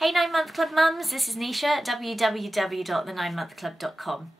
Hey 9 Month Club mums, this is Nisha at www.the9monthclub.com.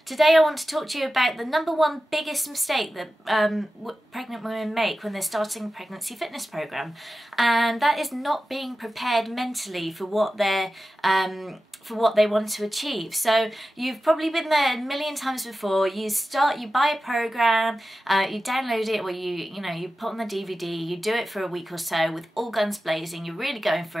Today I want to talk to you about the number one biggest mistake that um, pregnant women make when they're starting a pregnancy fitness program and that is not being prepared mentally for what they're um, for what they want to achieve. So you've probably been there a million times before. You start, you buy a program, uh, you download it, or you you know you put on the DVD. You do it for a week or so with all guns blazing. You're really going for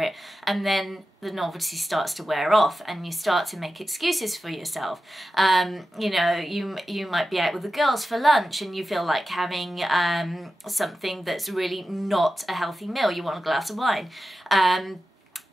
it, and then the novelty starts to wear off, and you start to make excuses for yourself. Um, you know, you you might be out with the girls for lunch, and you feel like having um, something that's really not a healthy meal. You want a glass of wine. Um,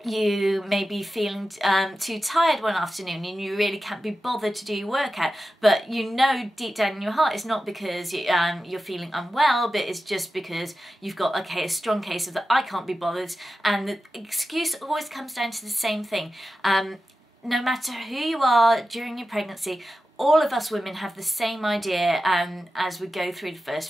you may be feeling um, too tired one afternoon and you really can't be bothered to do your workout but you know deep down in your heart it's not because you, um, you're feeling unwell but it's just because you've got okay, a strong case of that I can't be bothered. And the excuse always comes down to the same thing. Um, no matter who you are during your pregnancy all of us women have the same idea um, as we go through the first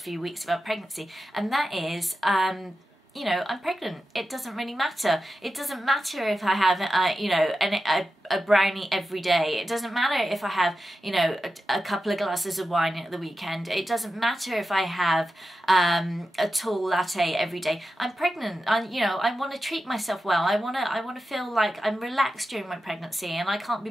few weeks of our pregnancy. And that is um, you know, I'm pregnant. It doesn't really matter. It doesn't matter if I have, uh, you know, an, a, a brownie every day. It doesn't matter if I have, you know, a, a, couple of glasses of wine at the weekend. It doesn't matter if I have um, a tall latte every day. I'm pregnant. I, you know, I want to treat myself well. I want to, I want to feel like I'm relaxed during my pregnancy, and I can't be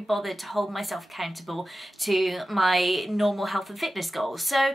bothered to hold myself accountable to my normal health and fitness goals. So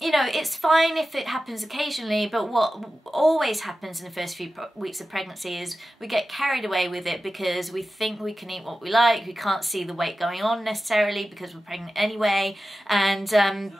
you know, it's fine if it happens occasionally, but what always happens in the first few weeks of pregnancy is we get carried away with it because we think we can eat what we like, we can't see the weight going on necessarily because we're pregnant anyway, and um,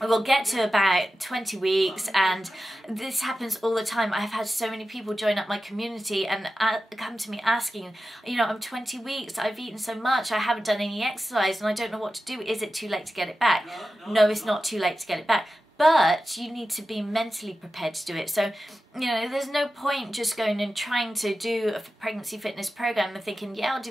we'll get to about 20 weeks and this happens all the time. I've had so many people join up my community and come to me asking you know i'm 20 weeks i've eaten so much i haven't done any exercise and i don't know what to do. Is it too late to get it back? No, no, no it's not too late to get it back but you need to be mentally prepared to do it. So, you know, there's no point just going and trying to do a pregnancy fitness program and thinking, yeah, I'll do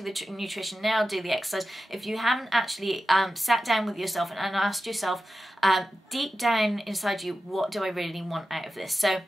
the nutrition now, I'll do the exercise. If you haven't actually um, sat down with yourself and, and asked yourself um, deep down inside you, what do I really want out of this? So,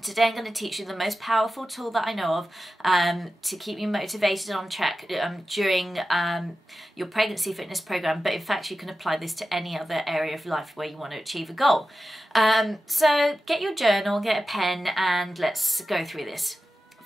Today I'm going to teach you the most powerful tool that I know of um, to keep you motivated and on track um, during um, your pregnancy fitness program but in fact you can apply this to any other area of life where you want to achieve a goal. Um, so get your journal, get a pen and let's go through this.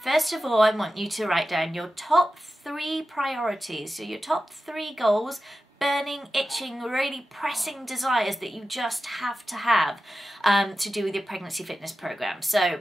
First of all I want you to write down your top three priorities, so your top three goals burning, itching, really pressing desires that you just have to have um, to do with your pregnancy fitness program. So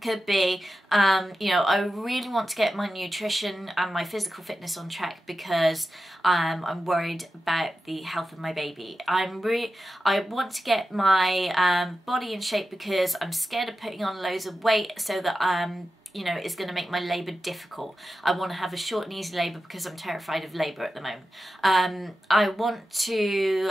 could be um, you know I really want to get my nutrition and my physical fitness on track because um, I'm worried about the health of my baby I'm re I want to get my um, body in shape because I'm scared of putting on loads of weight so that um, you know, is going to make my labour difficult. I want to have a short and easy labour because I'm terrified of labour at the moment. Um, I want to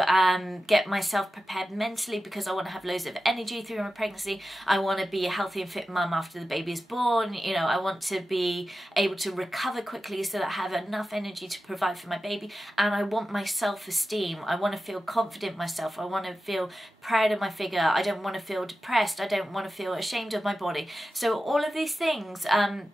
um, get myself prepared mentally because I want to have loads of energy through my pregnancy. I want to be a healthy and fit mum after the baby is born. You know, I want to be able to recover quickly so that I have enough energy to provide for my baby. And I want my self-esteem. I want to feel confident myself. I want to feel proud of my figure. I don't want to feel depressed. I don't want to feel ashamed of my body. So all of these things things um,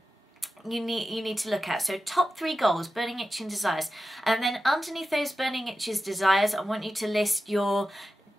you need you need to look at. So top three goals, burning itching desires. And then underneath those burning itches desires, I want you to list your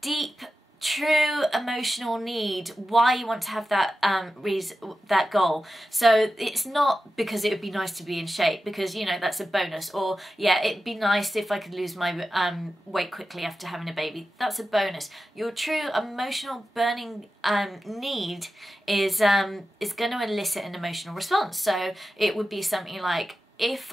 deep true emotional need why you want to have that um reason that goal. So it's not because it would be nice to be in shape because you know that's a bonus. Or yeah it'd be nice if i could lose my um weight quickly after having a baby. That's a bonus. Your true emotional burning um need is um is going to elicit an emotional response. So it would be something like if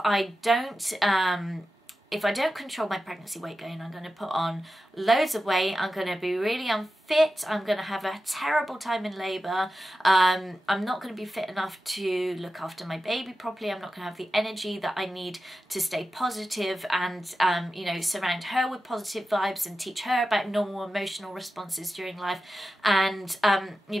i don't um if I don't control my pregnancy weight gain, I'm going to put on loads of weight. I'm going to be really unfit. I'm going to have a terrible time in labour. Um, I'm not going to be fit enough to look after my baby properly. I'm not going to have the energy that I need to stay positive and, um, you know, surround her with positive vibes and teach her about normal emotional responses during life. And, um, you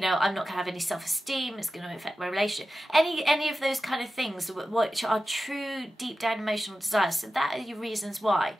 know, I'm not going to have any self-esteem. It's going to affect my relationship. Any, any of those kind of things which are true deep down emotional desires. So that are your reasons why.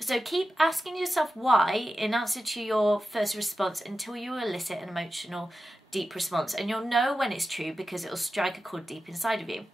So keep asking yourself why in answer to your first response until you elicit an emotional deep response and you'll know when it's true because it'll strike a chord deep inside of you.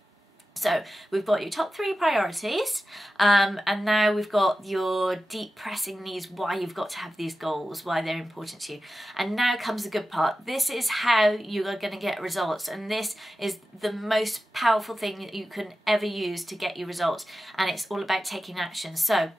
So we've got your top three priorities, um, and now we've got your deep pressing needs, why you've got to have these goals, why they're important to you. And now comes the good part. This is how you are going to get results, and this is the most powerful thing that you can ever use to get your results, and it's all about taking action. So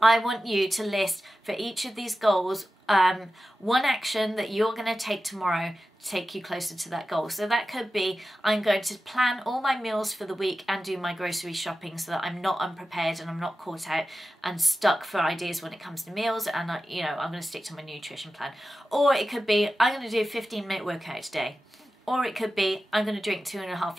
I want you to list for each of these goals um, one action that you're going to take tomorrow to take you closer to that goal. So that could be I'm going to plan all my meals for the week and do my grocery shopping so that I'm not unprepared and I'm not caught out and stuck for ideas when it comes to meals and I, you know I'm going to stick to my nutrition plan. Or it could be I'm going to do a 15 minute workout today. Or it could be I'm going to drink two and a half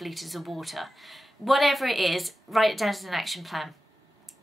litres of water. Whatever it is, write it down as an action plan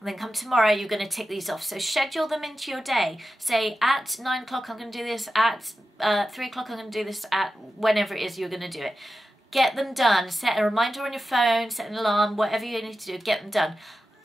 and then come tomorrow, you're going to tick these off. So schedule them into your day. Say at nine o'clock, I'm going to do this. At uh, three o'clock, I'm going to do this. At whenever it is you're going to do it. Get them done. Set a reminder on your phone, set an alarm, whatever you need to do, get them done.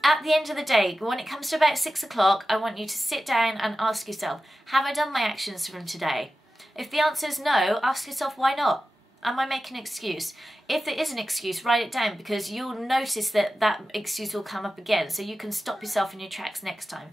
At the end of the day, when it comes to about six o'clock, I want you to sit down and ask yourself, have I done my actions from today? If the answer is no, ask yourself why not. Am I making an excuse? If there is an excuse, write it down because you'll notice that that excuse will come up again so you can stop yourself in your tracks next time.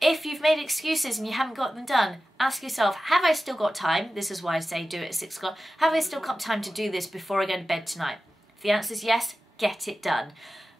If you've made excuses and you haven't got them done, ask yourself, have I still got time? This is why I say do it at six o'clock. Have I still got time to do this before I go to bed tonight? If the answer is yes, get it done.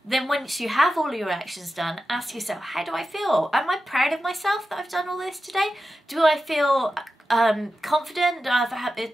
Then once you have all your actions done, ask yourself, how do I feel? Am I proud of myself that I've done all this today? Do I feel um, confident?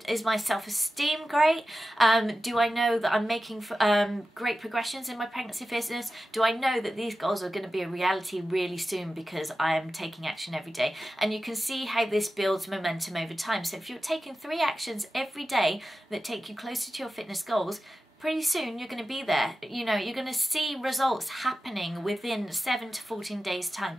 is my self-esteem great? Um, do I know that I'm making um, great progressions in my pregnancy business? Do I know that these goals are going to be a reality really soon because I am taking action every day? And you can see how this builds momentum over time. So if you're taking three actions every day that take you closer to your fitness goals, pretty soon you're going to be there. You know, you're going to see results happening within 7 to 14 days time.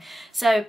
So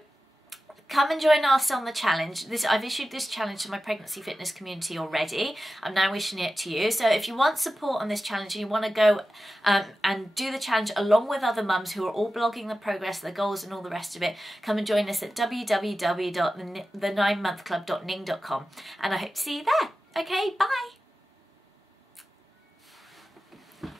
come and join us on the challenge. This I've issued this challenge to my pregnancy fitness community already. I'm now wishing it to you. So if you want support on this challenge and you want to go um, and do the challenge along with other mums who are all blogging the progress, the goals and all the rest of it, come and join us at www.the9monthclub.ning.com and I hope to see you there. Okay, bye.